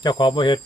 เจ้าของบ่เฮ็ด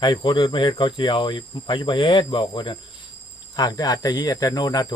ให้คนอื่นมาเฮ็ดเขาสิเอาไปบ่เฮ็ดบอกคนนั้นอ่างแต่อัตติอัตโนนาโถ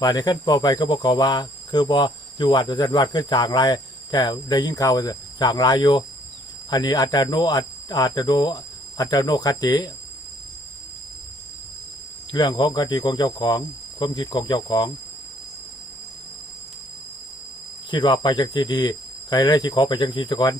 ว่าในขั้นต่อไปก็บอกว่า คือบ่อยู่วัดว่าซั่นวัดคือสร้างรแต่ได้ยินข่าวว่าสร้างรอยู่ อันนี้อัตโนอัตอัตโนอัตโนคติ เรื่องของคติของเจ้าของ ความคิดของเจ้าของ คิดว่าไปจังที่ดีใครเลยที่ขอไปจังที่ตะก่อน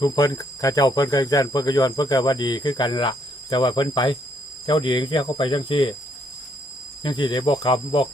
สุเพิ่นข้าเจ้าเพิ่นก็จันเพิ่นก็ยอนเพิ่นก็ว่าดีคือกันละแต่ว่าเพิ่นไป เจ้าดีจังซี่เขาไปจังซี่จังซี่ได้บอกคำบอก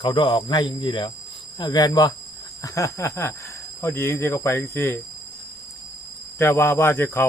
เขาดอออกในจังซี่แล้วแม่นบ่เขาดีจังซี่เขาไปจังซี่แต่ว่าว่าจะเขา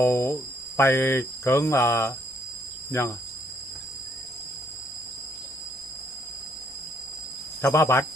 ไปถึงอ่ายังสภาบัตร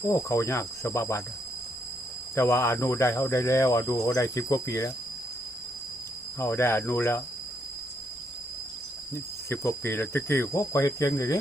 โอ้เขายากสภาบัตร แต่ว่าอนุได้เขาได้แล้วอนุเขาได้สิบกว่าปีแล้วเขาได้อนุแล้วสิบกว่าปีแล้วตะกี้โอ้ก็เฮ็ดเก่งเลยเด้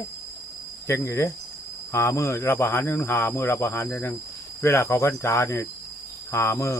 เก่งเลยเด้หามือรับอาหารนึงหามือรับอาหารนึงเวลาเขาพรรษาเนี่ยหามือ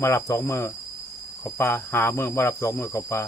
มารับสองมือเขาปลาหามือมารับสองมือเขาปลา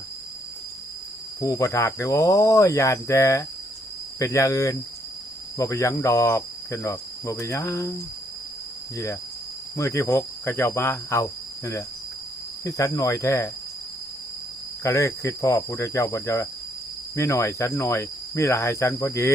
ผู้ประทากเนี่ยโอ้ยยานแต่เป็นยาอื่นบ่ไปยั้งดอกเช่นดอกบ่ไปยั้งนี่แหละ มือที่หกก็จะเอามาเอานั่นแหละที่สันหน่อยแท้ก็เลยคิดพ่อพุทธเจ้าพุทธเจ้ามีหน่อยสันหน่อย มีหลายสันพอดี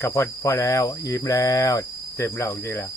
ก็พอพอแล้วอิ่มแล้ว เต็มแล้วจริงแล้ว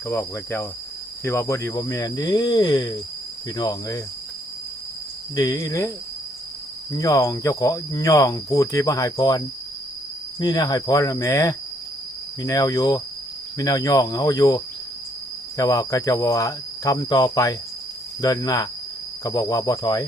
ก็บอกพระเจ้าที่ว่าบดีบ่แม่นดิพี่น้องเอ้ยดีเลยย่องเจ้าขอย่องผู้ที่มาให้พร มีแนวให้พรละแหมมีแนวอยู่มีแนวย่องเขาอยู่ แต่ว่าก็จะว่าทำต่อไปเดินหน้า ก็บอกว่าบ่ถอย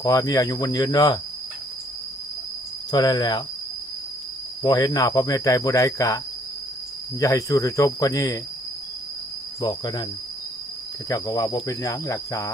ขอมีอายุวันยืนเด้อเท่านั้แล้วบ่เห็นหน้าพระเมตไตรบ่ได้กะอย่าให้สู้ชมกว่านี้บอกกันนั่นพระเจ้าก็ว่าบ่เป็นหยังรักษา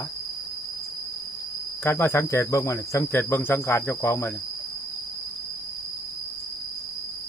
การมาสังเกตเบิ่งมันสังเกตเบิ่งสังขารเจ้าของมัน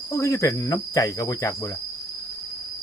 มันก็จะเป็นน้ำใจกับบุจักบุละ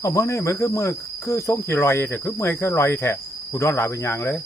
เอาเมื่อนี้เหมือนคือมือคือทรงสีลอยแต่คือมือคือลอยแท้กูนอนหลับเป็นยางเลย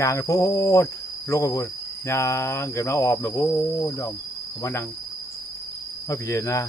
ยางเลยพูดลงไปพูดยางเกิดมาออมแบบพูดออมเอามานั่งมาเพียนนะ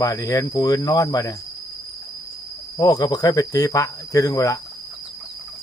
บาดเห็นผู้อื่นนอนมาเนี่ยโอ้ก็บ่เคยไปตีพระเจอหนึ่งเวลา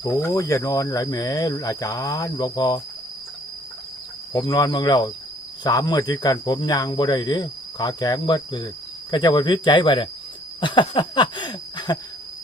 โอ้ยอย่านอนหลายแหมอาจารย์หลวงพ่อผมนอนเมืองเราสามมื้อติดกันผมยางบ่ได้ดิขาแข็งเบิดเลย ก็จะบ่พิจใจไปเนี่ย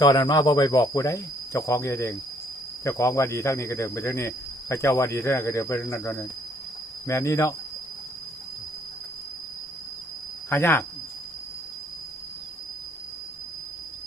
ตอนนั้นมาบ่ไปบอกผู้ใดเจ้าของเฮ็ดเองเจ้าของว่าดีทั้งนี้ก็เดินไปทั้งนี้พระเจ้าว่าดีทั้งนั้นก็เดินไปทั้งนั้นตอนนั้นแม่นี้เนาะหายาก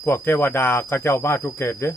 พวกเทวดาเขาเจ้ามาทุกเกตเด้อ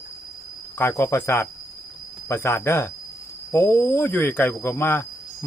กายกว่าประสาทประสาทเด้อโอ้ยอยู่ไกลพวกมา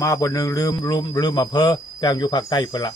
มาบนหนึ่งลืมลืมลืมอำเภอแต่งอยู่ภาคใต้เพิ่นละ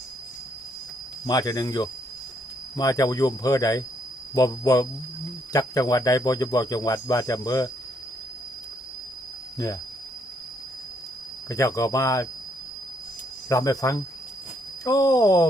มาเถอะหนึ่งอยู่ มาเจ้าอยู่อำเภอใดบ่บ่จักจังหวัดใดบ่จะบอกจังหวัดว่าจะอำเภอเนี่ยพระเจ้าก็มาลำไปฟัง โอ้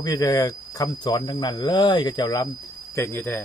มีแต่คำสอนทั้งนั้นเลยก็เจ้าลำเก่งอยู่แท้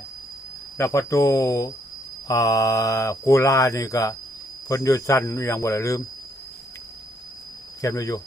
แล้วพอตูอ่ากูลานี่ก็เพิ่นอยู่สั้นอย่างบ่ละลืมเขียนไว้อยู่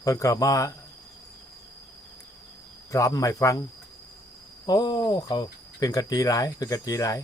เพิ่นก็มา รับไม่ฟัง โอ้ เขาเป็นกติหลายเป็นกติหลาย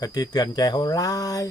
กติเตือนใจเขาหลาย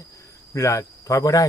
เวลาถอยบ่ได้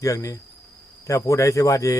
เรื่องนี้ แต่ผู้ใดสิว่าดี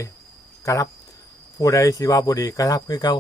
ก็รับ ผู้ใดสิว่าบ่ดีก็รับคือเก่า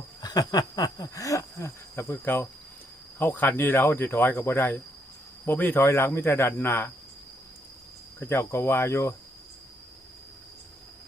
รับคือเก่าเฮาคันนี้แล้วเฮาสิถอยก็บ่ได้บ่มีถอยหลังมีแต่ดันหน้าเขาเจ้าก็ว่าอยู่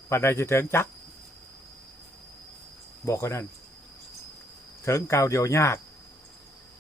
ปัดใดจะถึงจัก บอกกันนั่น ถึงเกาวเดียวยาก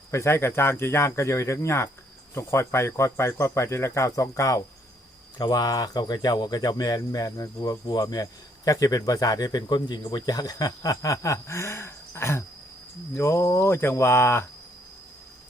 ไปใช้กระจางจะย่างก็เดียวถึงยากต้องคอยไปคอยไปคอยไปทีละก้าวสองก้าวก็ว่าเขากระเจ้ากระเจ้าแมนแมนมันบัวบัวแมนจักจะเป็นภาษาที่เป็นคนจริงกับบุจักโอ้จังว่า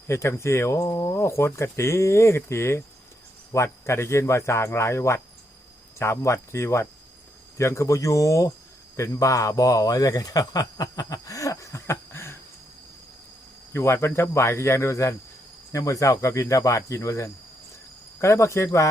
เฮจังสีโอ้คนกะตีกะตีวัดก็ได้ยินว่าสางหลายวัดสามวัดสี่วัดเสียงคือบอยู่เป็นบ้าบออะไรกัน อยู่วัดบรรทับบ่ายก็ยังดูสันยังมือเช้าก็บินดาบาตกินว่าซั่นก็เลยมาคิดว่า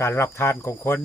การรับทานของคน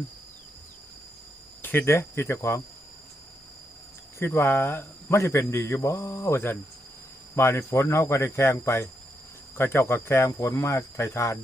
คิดเด้คิดเจ้าของ คิดว่ามันจะเป็นดีอยู่บ่ว่าซั่นมาในฝนเขาก็ได้แข่งไปก็เจ้าก็แข่งฝนมาใส่ทาน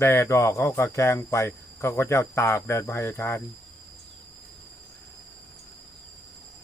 แดดออกเขาก็แข่งไปก็ก็เจ้าตากแดดมาให้ทาน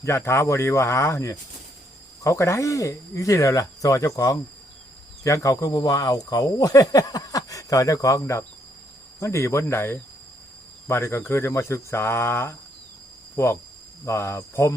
ยาถาบริวหาเนี่ยเขาก็ได้อีที่แล้วล่ะสอเจ้าของเสียงเขาคือบ่ว่าเอาเขาสอเจ้าของดัก มันดีบนไหนบาดนี้ก็คือได้มาศึกษา พวกพรม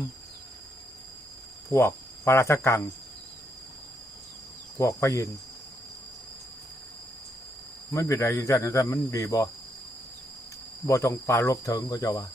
พวกปาราชกัง พวกพระยิน มันเป็นไรจริงๆแต่มันดีบ่บ่ต้องปรารบถึงก็จะว่า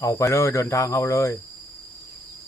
เอาไปเลยเดินทางเอาเลย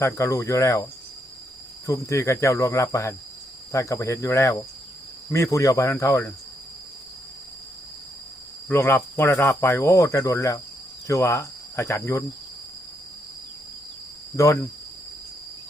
ท่านก็รู้อยู่แล้ว ทุมทีกับเจ้าลวงรับประหันท่านก็ไปเห็นอยู่แล้ว มีผู้เดียวไปนั้นเท่านั้นลวงรับมรณะไปโอ้จะโดนแล้ว ชื่อว่า อาจารย์ยุนโดน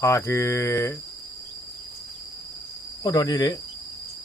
อาที่โอ้โดนนี่เลย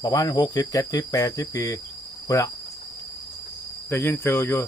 ประมาณหกสิบเจ็ดสิบแปดสิบปีเพื่อได้ยินเจออยู่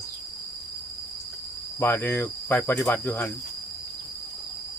บาดนี้ไปปฏิบัติอยู่หัน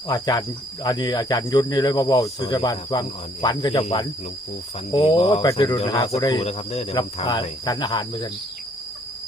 อาจารย์อันนี้อาจารย์ยุนนี่เลยมาบอกสุจบานฟังฝันก็จะฝันหลวงปู่ฝันโอ้ดีบ่ไปจะโดนเยวหากูได้สัครู่นะครับเด้อเดี๋ยวรัผบมถามทานให้ฉันอาหารเหมือนกัน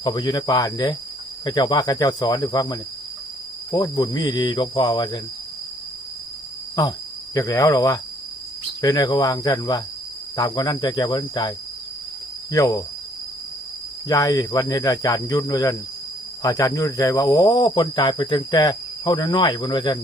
พอไปอยู่ในป่าอันเด้เขาเจ้าบ้าเขาเจ้าสอนให้ฟังมันโคตรบุญมีดีหลวงพ่อว่าฉันอ้าวอยากแล้วเหรอวะเป็นไงเขาวางฉันว่าตามคนนั้นใจแก่วันใจโย่ยายวันเห็นอาจารย์ยุ่นว่าฉันอาจารย์ยุ่นใจว่าโอ้คนตายไปถึงแต่เขาน้อยๆบนว่าฉัน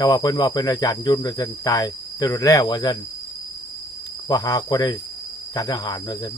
แต่ว่าเพิ่นว่าเป็นอาจารย์ยุ่นว่าฉันตายจะหลุดแล้วว่าฉันว่าหากก็ได้จัดอาหารว่าฉัน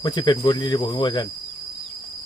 ว่าจะเป็นบุญหรือบุญว่าฉัน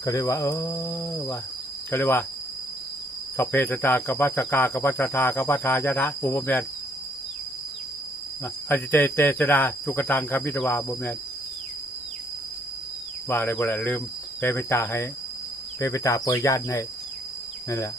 ก็เลยว่า เออว่าก็เลยว่าสพเพสตากัปปัสกากัปปัสสทากัปปัสทายะนะอุปแมนนะอจิเตเตสดาสุกตังคามิตวาบุแมนว่าอะไรบ่ละลืมเปไปตาให้เปไปตาเปรยย่านให้นั่นแหละ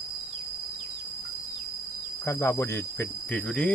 ขั้นว่าบดีเป็นดีอยู่ดี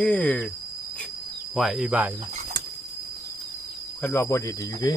ไหวอีบายนะขั้นว่าบดีดีอยู่ดี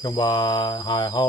จังว่าหายเฮา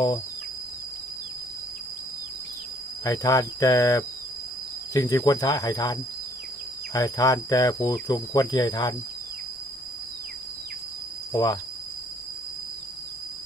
ให้ทานแต่สิ่งที่ควรทานให้ทานให้ทานแต่ผู้สมควรที่ให้ทาน เพราะว่า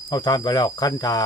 เอาทานไปแล้วขั้นตา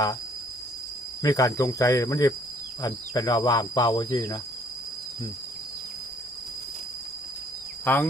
ไม่การจงใจมันจะอันเป็นว่าว่างเปล่าที่นะอืม ทั้ง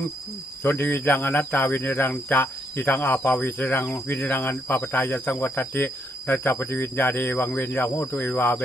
สนทวิจังอนัตตาวินิรังจะอิทังอาปาวิสรังวินิรังอันปาปตายสังวัตตินาจาปฏิวิญญาเดวังเวนยาโหตุเอวาเบ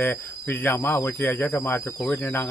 วิญญาณมาหุเทียยะธรรมาจุกุวินนัง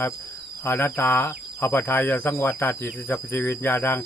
อนัตตาอปทายสังวัตติสัพพิวิญญาณัง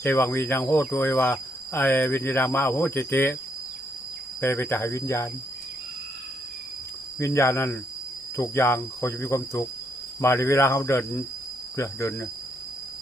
เอวังวิญญาณโหตัวเอวาไอวิญญาณมาโหติเตไปไปจ่ายวิญญาณ วิญญาณนั้นถูกยางเขาจะมีความสุขมาในเวลาเขาเดินเดิน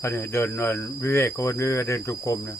อันนี้เดินเดินวิเวกคนวิเวกเดินจุกรมเนี่ย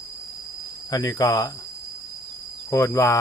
อันนี้ก็คนว่า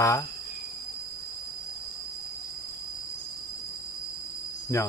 เนี่ย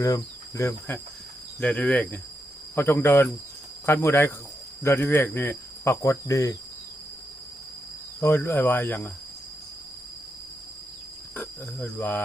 เริ่มเริ่มเดินในเวกเนี่ยเขาจงเดินขั้นมือใดเดินในเวกนี่ปรากฏดีเออไอ้วาอย่างอะเออว่า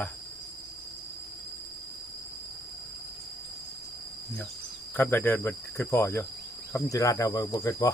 เนี่ยขั้นไปเดินบนขึ้นพ่อเยอะคำจิรัตเอาบนขึ้นพ่อ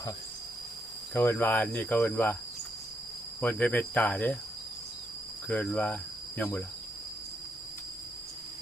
เขาเอินว่านี่เขาเอินว่าบนเป็นเมตตาเด้เกินว่ายังบ่ละ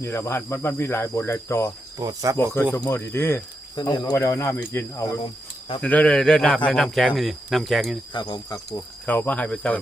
นี่ละมันมันมันมีหลายบทหลายต่อโปรดซับบอกเคยปู่สมมติดีเพิ่นเอาเนี่ยเนาะว่าเดี๋ยวน้ำไปกินเอาครับผมครับเด้อเด้อเด้อน้ำครับเด้อน้ำแข็งผมนี่น้ำแข็งนี่ครับผมครับปู่เขามาให้ไปเจ้า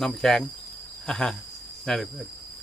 น้ำแข็งฮ่าฮ่านั่นแหละ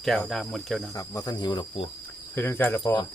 แก้วน้ำมนต์แก้วน้ครับว่าท่านหิวหรอกปู่ำคือทั้งใจละพอครับ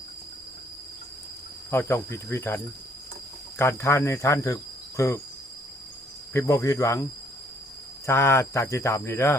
เอาจ้องผิดพิถัน การทานในท่านถึกถึกผิดบ่ผิดหวังชาตัดจิตามนี่เด้อ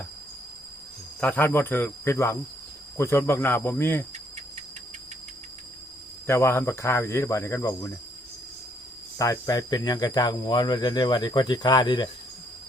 ถ้าท่านบ่ถึกผิดหวังกุศลบางหนาบ่มีแต่ว่าหันประคาวิธีบาดนี้กันบอกบุญเนี่ยตายไปเป็นยังกระจางหัวเราจะเรียกว่าที่คนที่ฆ่านี่แหละ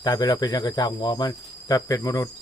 ตายไปเราเป็นยังกระจางหัวมันถ้าเป็นมนุษย์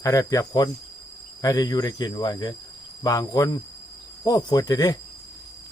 ถ้าได้เปรียบคนให้ได้อยู่ได้กินว่าอย่นี้บางคนโอ้ฝืดทีนี้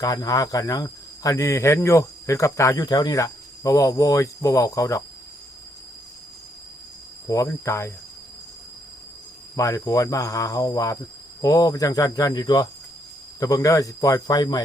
การหากันนังอันนี้เห็นอยู่เห็นกับตาอยู่แถวนี้แหละบ่เว่าโวยบ่เว้าเขาดอกผัวมันตายมาเลยผัวมาหาเฮาว่าโอ้มันจังซั่นซั่นอยู่ตัว แต่เบิ่งเด้อปล่อยไฟใหม่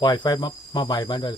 ปล่อยไฟมามาใหม่มันเลย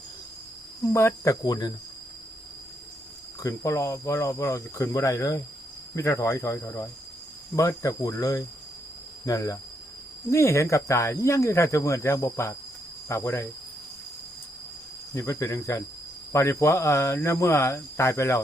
เบิดตระกูลนั่นขึ้นบ่รอบ่รอบ่รอขึ้นบ่ได้เลยมีแต่ถอยถอยถอยถอยเบิดตระกูลเลย นั่นแหละนี่เห็นกับตายยังอยู่ท่าเสมือนยังบ่ปาก ปากบ่ได้ นี่มันเป็นจังซั่นปานิพัวเอ่อในเมื่อตายไปแล้ว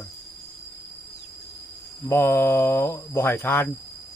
บ่บ่ให้ทาน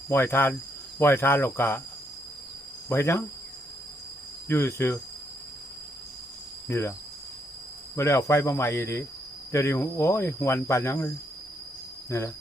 บ่ให้ทานบ่ให้ทานหรอกกะบ่ให้หยังอยู่ซื่อนี่แหละบ่ได้เอาไฟมาใหม่อีกดิเดี๋ยวนี้โอ้ยหวนปานยังเลยนี่แหละ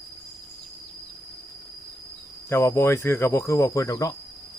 แต่ว่าบ่ให้ซื้อก็บ่คือว่าเพิ่นดอกเนาะ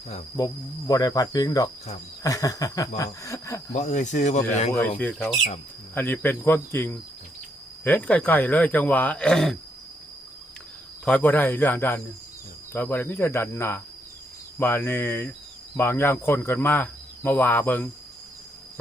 ครับบ่บ่ได้ผัดพิงดอกครับบ่บ่เอ่ยชื่อบ่เป็นหยังบ่ครับให้ผมซื้อเขาครับอันนี้เป็นความจริง เห็นใกล้ๆเลยจังหวะถอยบ่ได้เรื่องดันถอยบ่ได้มิจะดันหน้าบานนี้บางอย่างคนกันมามาว่าเบิง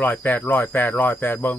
ร้อยแปดร้อยแปดร้อยแปดเบิง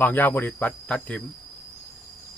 บางอย่างบริปัดตัดถิ่ม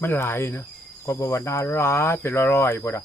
มันหลายนะก็บวานาร้ายเป็นร้อยๆบ่ดะ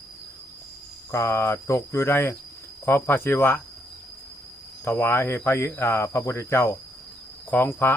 ก็ตกอยู่ใน ของพระศิวะ ถวายให้พระพระพุทธเจ้าของพระ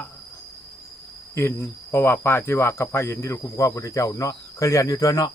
อินเพราะว่าพระศิวะกับพระอินทร์ที่คุ้มครอพระพุทธเจ้าเนาะเคยเรียนอยู่ตัวเนาะ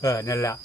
เออนั่นแหละ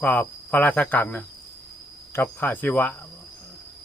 ก็พระราชกังนะกับพระศิวะ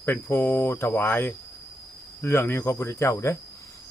เป็นผู้ถวายเรื่องนี้ของพระพุทธเจ้าเด้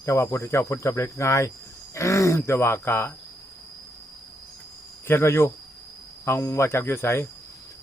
แต่ว่าพระพุทธเจ้าพ้นสำเร็จง่ายแต่ว่ากะเขียนไว้อยู่เอาว่าจากอยู่ไส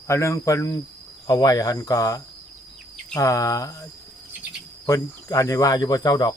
อันนึงเพิ่น เอาไว้หันกะอ่าเพิ่นอันนี้ว่าอยู่บ่เจ้าดอก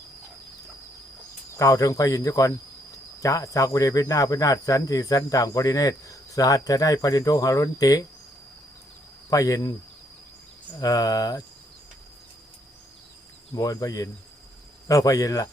กล่าวถึงพระอินทร์ก่อนจะสักวิเดเป็นาเป็นาถสันติสันต่างปริเนตสหัสจะได้ปรินโทหารุนติพระอินทร์เอ่อบนพระอินทร์เออพระอินทร์ล่ะ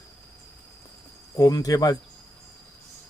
กลุ่มที่มา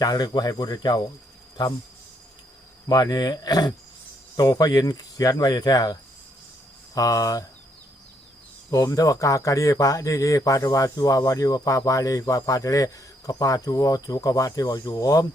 จารึกไว้ให้พระพุทธเจ้าทำบ้านนี้ โตพระอินทร์เขียนไว้แท้ ผมทวกากาดีพระดีดีปาตวาจุวาวาดิวปาปาเลปาปาเทเลกปาจุวจุกวาเทวอยู่โอม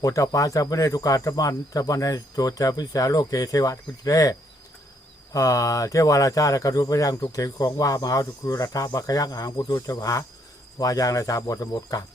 ปุตตปาสัมปเนตุกาตมันสัมปเนโจจะพิสาโลกเกเทวะพุทธเรอ่าเทวาราชาและกรุปยังทุกเขงของว่ามหาทุกุรัฐบัคยังอ่างพุทธุจหาวายางราชาบทบทกับ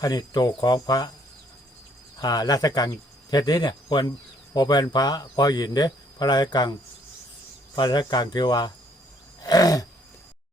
อันนี้โตของพระราชกังเทศนี้เนี่ยควรพอเป็นพระพอหินเด้พระราชกัง พระราชกังเทวา